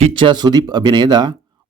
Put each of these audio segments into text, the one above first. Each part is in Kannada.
ಕಿಚ್ಚ ಸುದೀಪ್ ಅಭಿನಯದ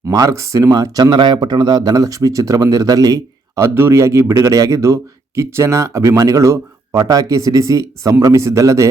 ಮಾರ್ಕ್ಸ್ ಸಿನಿಮಾ ಚನ್ನರಾಯಪಟ್ಟಣದ ಧನಲಕ್ಷ್ಮಿ ಚಿತ್ರಮಂದಿರದಲ್ಲಿ ಅದ್ದೂರಿಯಾಗಿ ಬಿಡುಗಡೆಯಾಗಿದ್ದು, ಕಿಚ್ಚನ ಅಭಿಮಾನಿಗಳು ಪಟಾಕಿ ಸಿಡಿಸಿ ಸಂಭ್ರಮಿಸಿದ್ದಲ್ಲದೆ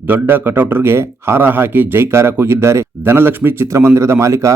ದೊಡ್ಡ ಕಟೌಟರ್ಗೆ ಹಾರ ಹಾಕಿ ಜೈಕಾರ ಕೂಗಿದ್ದಾರೆ ಧನಲಕ್ಷ್ಮಿ ಚಿತ್ರಮಂದಿರದ ಮಾಲೀಕ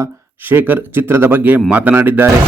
ಶೇಖರ್ ಚಿತ್ರದ ಬಗ್ಗೆ ಮಾತನಾಡಿದ್ದಾರೆ.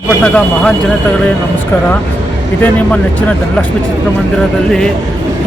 ಪಟ್ಟಣದ ಮಹಾನ್ ಜನತೆಗಳೇ, ನಮಸ್ಕಾರ. ಇದೇ ನಿಮ್ಮ ನೆಚ್ಚಿನ ಧನಲಕ್ಷ್ಮಿ ಚಿತ್ರಮಂದಿರದಲ್ಲಿ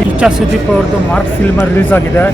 ಇಚ್ಛಾ ಸುದೀಪ್ ಅವ್ರದ್ದು ಮಾರ್ಕ್ ಫಿಲ್ಮ್ ರಿಲೀಸ್ ಆಗಿದೆ.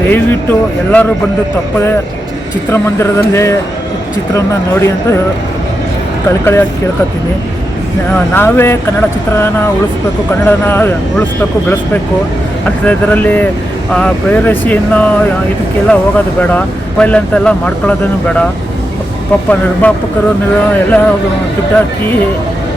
ದಯವಿಟ್ಟು ಎಲ್ಲರೂ ಬಂದು ತಪ್ಪದೆ ಚಿತ್ರಮಂದಿರದಲ್ಲೇ ಚಿತ್ರವನ್ನು ನೋಡಿ ಅಂತ ಕಳ್ಕಳಿಯಾಗಿ ಕೇಳ್ಕೊತೀನಿ ನಾವೇ ಕನ್ನಡ ಚಿತ್ರನ ಉಳಿಸ್ಬೇಕು, ಕನ್ನಡನ ಉಳಿಸ್ಬೇಕು, ಬೆಳೆಸ್ಬೇಕು ಅಂತ ಇದರಲ್ಲಿ ಪೈರಸಿಯನ್ನು ಇದಕ್ಕೆಲ್ಲ ಹೋಗೋದು ಬೇಡ ಮೊಬೈಲ್ ಅಂತೆಲ್ಲ ಮಾಡ್ಕೊಳ್ಳೋದೇನು ಬೇಡ. ಪಾಪ ನಿರ್ಮಾಪಕರು ಎಲ್ಲ ದುಡ್ಡು ಹಾಕಿ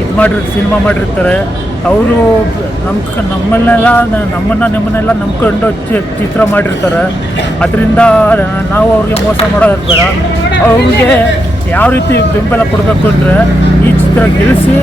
ಇದು ಮಾಡಿರ್, ಸಿನಿಮಾ ಮಾಡಿರ್ತಾರೆ. ಅವರು ನಮ್ಮ ನಮ್ಮನ್ನೆಲ್ಲ, ನಮ್ಮನ್ನು ನಿಮ್ಮನ್ನೆಲ್ಲ ನಂಬ್ಕೊಂಡು ಚಿತ್ರ ಮಾಡಿರ್ತಾರೆ. ಅದರಿಂದ ನಾವು ಅವ್ರಿಗೆ ಮೋಸ ಮಾಡೋದು ಬೇಡ. ಅವ್ರಿಗೆ ಯಾವ ರೀತಿ ಬೆಂಬಲ ಕೊಡಬೇಕು ಅಂದರೆ ಈ ಚಿತ್ರ ಗೆಲ್ಲಿಸಿ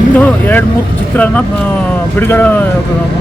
ಇಂದು ಎರಡು, ಮೂರು ಚಿತ್ರನ ಬಿಡುಗಡೆ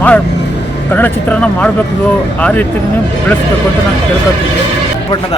ಮಾಡಿ ಕನ್ನಡ ಚಿತ್ರನ ಮಾಡಬೇಕು. ಆ ರೀತಿ ಬೆಳೆಸ್ಬೇಕು ಅಂತ ನಾನು ಕೇಳ್ಕೊತೀನಿ. ಪಟ್ಟಣದ,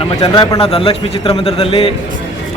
ನಮ್ಮ ಚಂದ್ರಾಯಪಟ್ಟಣ ಧನಲಕ್ಷ್ಮಿ ಚಿತ್ರಮಂದಿರದಲ್ಲಿ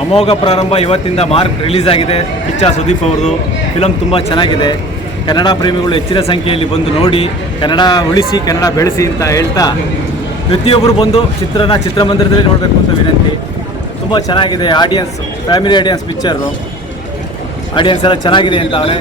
ಅಮೋಘ ಪ್ರಾರಂಭ ಇವತ್ತಿಂದ ಮಾರ್ಕ್ ರಿಲೀಸ್ ಆಗಿದೆ. ಕಿಚ್ಚ ಸುದೀಪ್ ಅವ್ರದ್ದು. ಫಿಲಮ್ ತುಂಬ ಚೆನ್ನಾಗಿದೆ. ಕನ್ನಡ ಪ್ರೇಮಿಗಳು ಹೆಚ್ಚಿನ ಸಂಖ್ಯೆಯಲ್ಲಿ ಬಂದು ನೋಡಿ, ಕನ್ನಡ ಉಳಿಸಿ, ಕನ್ನಡ ಬೆಳೆಸಿ ಅಂತ ಹೇಳ್ತಾ ಪ್ರತಿಯೊಬ್ಬರು ಬಂದು ಚಿತ್ರನ ಚಿತ್ರಮಂದಿರದಲ್ಲಿ ನೋಡಬೇಕು ಅಂತ ವಿನಂತಿ. ತುಂಬ ಚೆನ್ನಾಗಿದೆ audience family audience picture audience ಎಲ್ಲ ಚೆನ್ನಾಗಿದೆ ಅಂತ ಅವರೇ